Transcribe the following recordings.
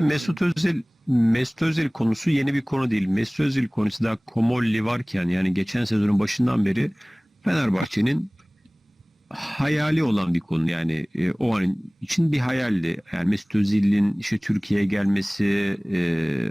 Şimdi Mesut Özil Mesut Özil konusu yeni bir konu değil. Mesut Özil konusu daha Komolli varken yani geçen sezonun başından beri Fenerbahçe'nin hayali olan bir konu yani e, o an için bir hayaldi. Yani Mesut Özil'in işte Türkiye'ye gelmesi e,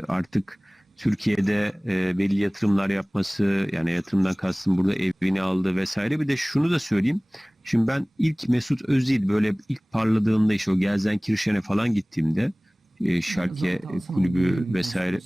artık Türkiye'de e, belli yatırımlar yapması yani yatırımdan kastım burada evini aldı vesaire. Bir de şunu da söyleyeyim. Şimdi ben ilk Mesut Özil böyle ilk parladığında işte o Gelsenkirchen'e falan gittiğimde e, Schalke Zaten alsana kulübü vesaire.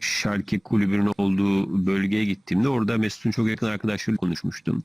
Schalke kulübünün olduğu bölgeye gittiğimde orada Mesut'un çok yakın arkadaşlarıyla konuşmuştum.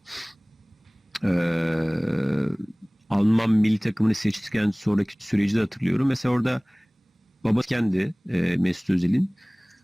Ee, Alman milli takımını seçtikten sonraki süreci de hatırlıyorum. Mesela orada babası kendi e, Mesut Özil'in.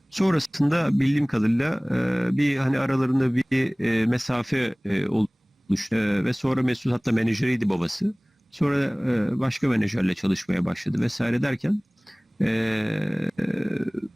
Sonrasında bildiğim kadarıyla e, bir hani aralarında bir e, mesafe e, oluştu E, ve sonra Mesut hatta menajeriydi babası. Sonra e, başka menajerle çalışmaya başladı vesaire derken e,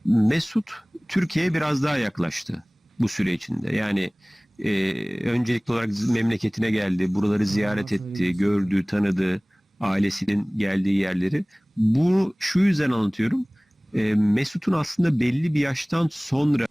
Mesut Türkiye'ye biraz daha yaklaştı bu süre içinde. Yani e, öncelikli olarak memleketine geldi, buraları ziyaret etti, gördü, tanıdı, ailesinin geldiği yerleri. Bu şu yüzden anlatıyorum. E, Mesut'un aslında belli bir yaştan sonra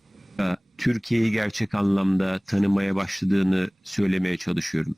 Türkiye'yi gerçek anlamda tanımaya başladığını söylemeye çalışıyorum.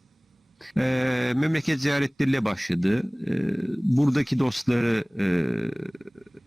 E, memleket ziyaretleriyle başladı. E, buradaki dostları e,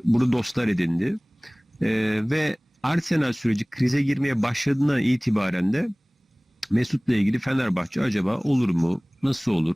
burada dostlar edindi. E, ve Arsenal süreci krize girmeye başladığından itibaren de Mesut'la ilgili Fenerbahçe acaba olur mu? Nasıl olur?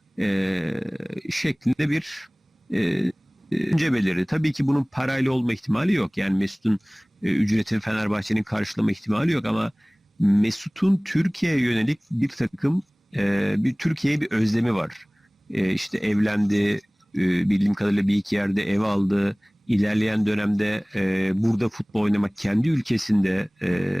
E, şeklinde bir e, önce belirdi. Tabii ki bunun parayla olma ihtimali yok. Yani Mesut'un e, ücretini Fenerbahçe'nin karşılama ihtimali yok ama Mesut'un Türkiye'ye yönelik bir takım e, bir Türkiye'ye bir özlemi var. E, işte evlendi, e, bildiğim kadarıyla bir iki yerde ev aldı. İlerleyen dönemde e, burada futbol oynamak kendi ülkesinde e,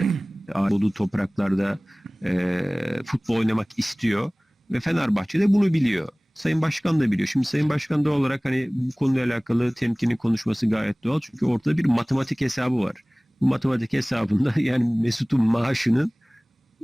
olduğu topraklarda e, futbol oynamak istiyor ve Fenerbahçe de bunu biliyor. Sayın Başkan da biliyor. Şimdi Sayın Başkan da olarak hani bu konuyla alakalı temkini konuşması gayet doğal. Çünkü ortada bir matematik hesabı var. Bu matematik hesabında yani Mesut'un maaşının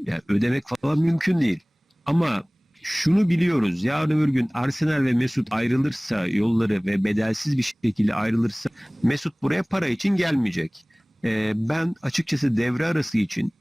yani ödemek falan mümkün değil. Ama şunu biliyoruz. Yarın öbür gün Arsenal ve Mesut ayrılırsa yolları ve bedelsiz bir şekilde ayrılırsa Mesut buraya para için gelmeyecek. Ee, ben açıkçası devre arası için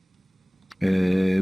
e,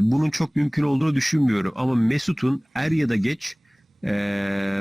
bunun çok mümkün olduğunu düşünmüyorum. Ama Mesut'un er ya da geç e,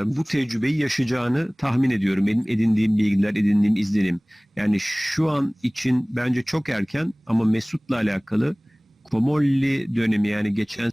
bu tecrübeyi yaşayacağını tahmin ediyorum. Benim edindiğim bilgiler, edindiğim izlenim. Yani şu an için bence çok erken ama Mesut'la alakalı Komolli dönemi yani geçen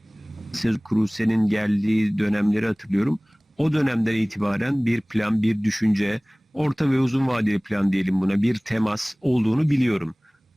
sezon Kruse'nin geldiği dönemleri hatırlıyorum. O dönemden itibaren bir plan, bir düşünce, orta ve uzun vadeli plan diyelim buna, bir temas olduğunu biliyorum.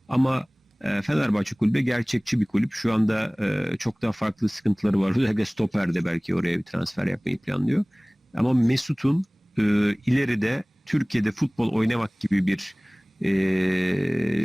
Ama e, Fenerbahçe kulübü gerçekçi bir kulüp. Şu anda e, çok daha farklı sıkıntıları var. Özellikle stoperde belki oraya bir transfer yapmayı planlıyor. Ama Mesut'un e, ileride Türkiye'de futbol oynamak gibi bir e,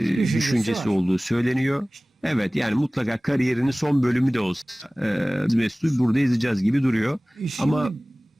Düşüncesi düşüncesi var. olduğu söyleniyor. Evet yani mutlaka kariyerinin son bölümü de olsa e, Mesut'u burada izleyeceğiz gibi duruyor. İşin Ama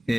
e,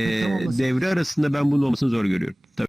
devre arasında ben bunun olmasını zor görüyorum. Tabii.